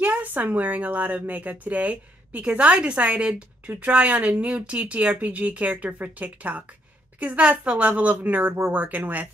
yes, I'm wearing a lot of makeup today because I decided to try on a new TTRPG character for TikTok because that's the level of nerd we're working with.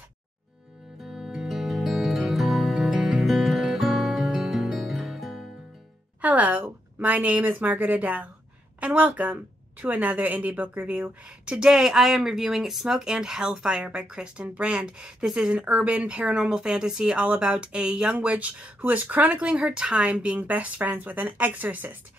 Hello, my name is Margaret Adelle, and welcome to another indie book review. Today I am reviewing Smoke and Hellfire by Kristen Brand. This is an urban paranormal fantasy all about a young witch who is chronicling her time being best friends with an exorcist.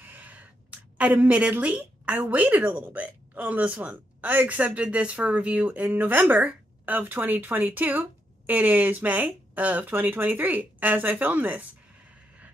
Admittedly, I waited a little bit on this one. I accepted this for review in November of 2022. It is May of 2023 as I film this.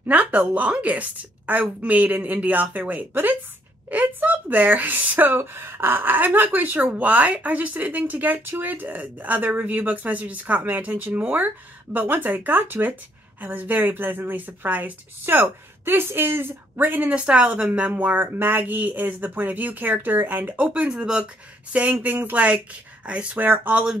Not the longest I've made an indie author wait, but it's it's up there. So uh, I'm not quite sure why. I just didn't think to get to it. Uh, other review books messages caught my attention more, but once I got to it, I was very pleasantly surprised. So this is written in the style of a memoir. Maggie is the point of view character and opens the book saying things like, I swear all of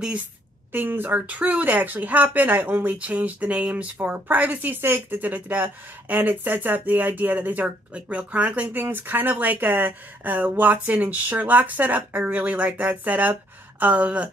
these things are true. They actually happened. I only changed the names for privacy sake. Da, da, da, and it sets up the idea that these are like real chronicling things, kind of like a, a Watson and Sherlock setup. I really like that setup of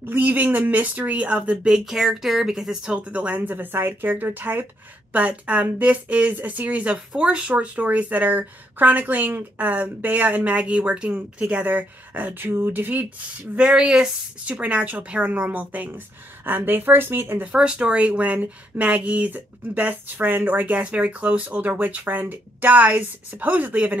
leaving the mystery of the big character because it's told through the lens of a side character type. But um, this is a series of four short stories that are chronicling um, Bea and Maggie working together uh, to defeat various supernatural paranormal things. Um, they first meet in the first story when Maggie's best friend, or I guess very close older witch friend, dies supposedly of an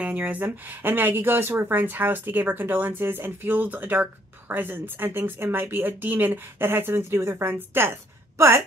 aneurysm, and Maggie goes to her friend's house to give her condolences and feels a dark presence and thinks it might be a demon that had something to do with her friend's death. But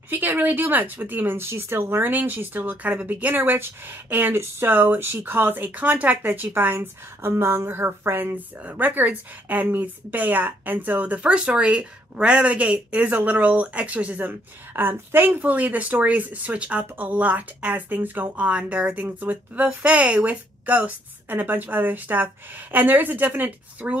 she can't really do much with demons. She's still learning. She's still kind of a beginner witch. And so she calls a contact that she finds among her friends' uh, records and meets Bea. And so the first story, right out of the gate, is a literal exorcism. Um, thankfully, the stories switch up a lot as things go on. There are things with the Fae, with ghosts and a bunch of other stuff. And there is a definite through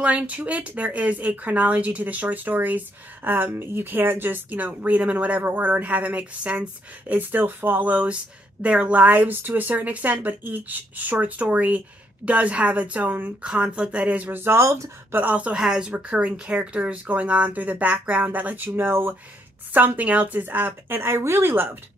line to it. There is a chronology to the short stories. Um, you can't just, you know, read them in whatever order and have it make sense. It still follows their lives to a certain extent, but each short story does have its own conflict that is resolved, but also has recurring characters going on through the background that lets you know something else is up. And I really loved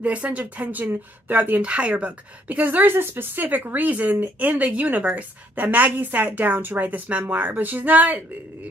the sense of tension throughout the entire book because there's a specific reason in the universe that Maggie sat down to write this memoir, but she's not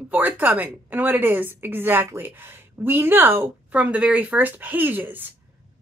forthcoming in what it is exactly. We know from the very first pages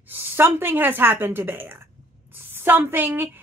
something has happened to Bea. Something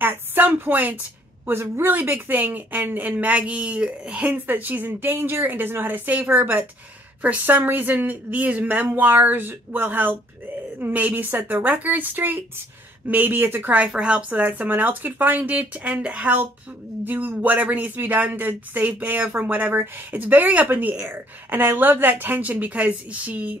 at some point was a really big thing and and Maggie hints that she's in danger and doesn't know how to save her, but for some reason these memoirs will help maybe set the record straight. Maybe it's a cry for help so that someone else could find it and help do whatever needs to be done to save Bea from whatever. It's very up in the air. And I love that tension because she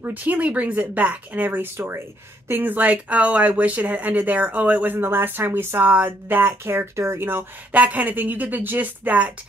routinely brings it back in every story. Things like, oh, I wish it had ended there. Oh, it wasn't the last time we saw that character, you know, that kind of thing. You get the gist that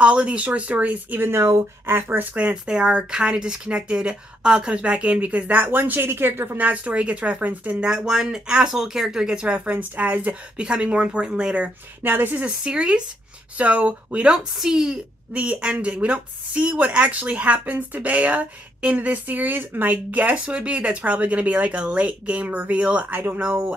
all of these short stories, even though at first glance they are kind of disconnected, all comes back in because that one shady character from that story gets referenced and that one asshole character gets referenced as becoming more important later. Now, this is a series, so we don't see the ending. We don't see what actually happens to Bea in this series. My guess would be that's probably going to be like a late game reveal. I don't know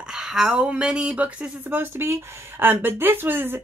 how many books this is supposed to be, um, but this was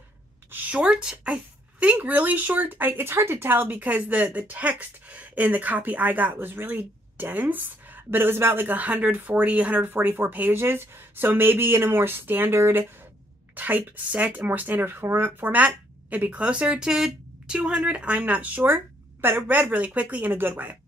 short. I think really short. I, it's hard to tell because the, the text in the copy I got was really dense, but it was about like 140, 144 pages. So maybe in a more standard type set, a more standard for, format, it'd be closer to 200. I'm not sure, but it read really quickly in a good way.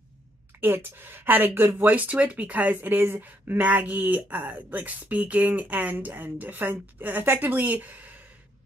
It had a good voice to it because it is Maggie, uh, like speaking and, and effectively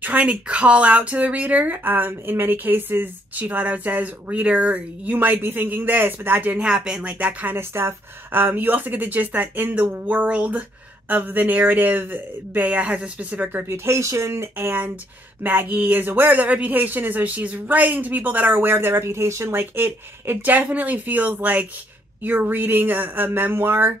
trying to call out to the reader. Um, in many cases, she flat out says, reader, you might be thinking this, but that didn't happen, like that kind of stuff. Um, you also get the gist that in the world of the narrative, Bea has a specific reputation and Maggie is aware of that reputation. And so she's writing to people that are aware of that reputation. Like it, it definitely feels like you're reading a, a memoir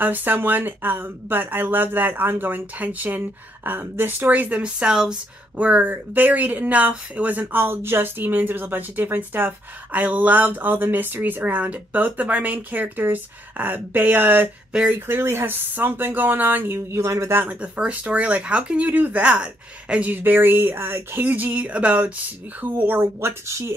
of someone, um, but I love that ongoing tension. Um, the stories themselves were varied enough. It wasn't all just demons. It was a bunch of different stuff. I loved all the mysteries around both of our main characters. Uh, Bea very clearly has something going on. You, you learned about that in like the first story. Like, how can you do that? And she's very, uh, cagey about who or what she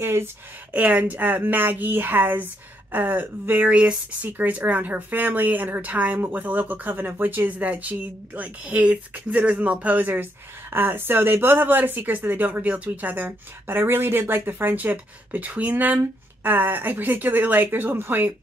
is. And, uh, Maggie has, uh, various secrets around her family and her time with a local coven of witches that she like hates, considers them all posers. Uh, so they both have a lot of secrets that they don't reveal to each other. But I really did like the friendship between them. Uh, I particularly like, there's one point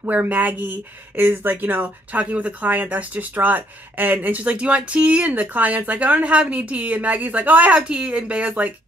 where Maggie is like, you know, talking with a client that's distraught and, and she's like, do you want tea? And the client's like, I don't have any tea. And Maggie's like, oh, I have tea. And Bea's like,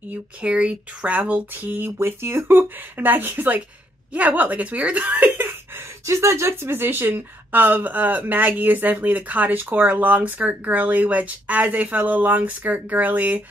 you carry travel tea with you? And Maggie's like, yeah, what? Like it's weird. Just that juxtaposition of uh, Maggie is definitely the cottage core long skirt girly, which as a fellow long skirt girly,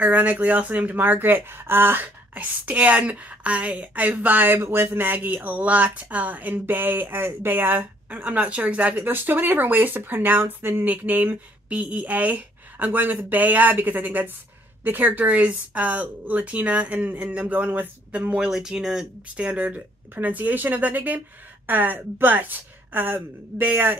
ironically also named Margaret, uh, I stan, I I vibe with Maggie a lot, uh, and Bay, uh, Bea, I'm not sure exactly. There's so many different ways to pronounce the nickname B-E-A. I'm going with Bea because I think that's the character is uh, Latina, and, and I'm going with the more Latina standard pronunciation of that nickname. Uh, but um, Bea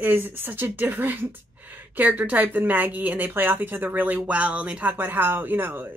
is such a different character type than Maggie, and they play off each other really well. And they talk about how, you know,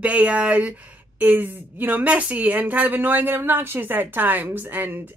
Bea is, you know, messy and kind of annoying and obnoxious at times. And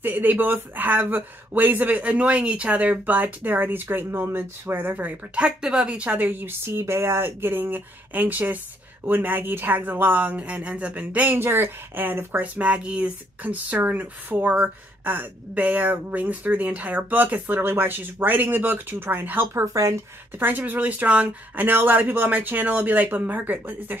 they both have ways of annoying each other, but there are these great moments where they're very protective of each other. You see Bea getting anxious when Maggie tags along and ends up in danger. And of course, Maggie's concern for uh, Bea rings through the entire book. It's literally why she's writing the book to try and help her friend. The friendship is really strong. I know a lot of people on my channel will be like, but Margaret, what, is there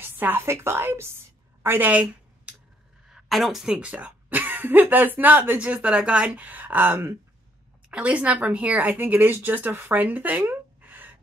sapphic vibes? Are they? I don't think so. That's not the gist that I've gotten. Um, at least not from here. I think it is just a friend thing.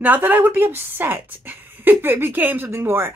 Not that I would be upset if it became something more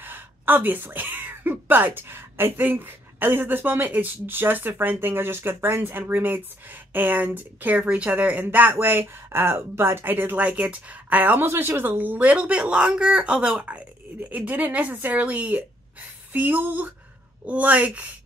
obviously. but I think, at least at this moment, it's just a friend thing. They're just good friends and roommates and care for each other in that way. Uh, but I did like it. I almost wish it was a little bit longer, although I, it didn't necessarily feel like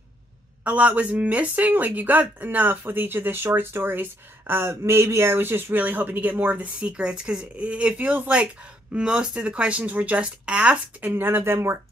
a lot was missing. Like you got enough with each of the short stories. Uh, maybe I was just really hoping to get more of the secrets because it feels like most of the questions were just asked and none of them were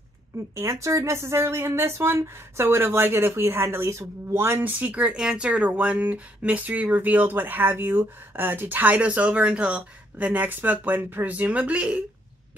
answered necessarily in this one. So I would have liked it if we had at least one secret answered or one mystery revealed, what have you, uh, to tide us over until the next book when presumably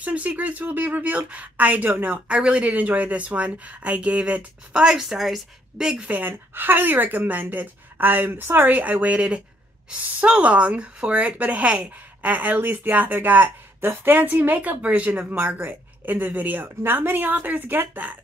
some secrets will be revealed. I don't know. I really did enjoy this one. I gave it five stars. Big fan. Highly recommended. I'm sorry I waited so long for it, but hey, at least the author got the fancy makeup version of Margaret in the video. Not many authors get that.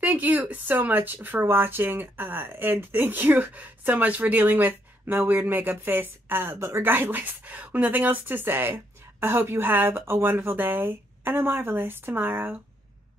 Thank you so much for watching, uh, and thank you so much for dealing with my weird makeup face. Uh, but regardless, with nothing else to say, I hope you have a wonderful day and a marvelous tomorrow.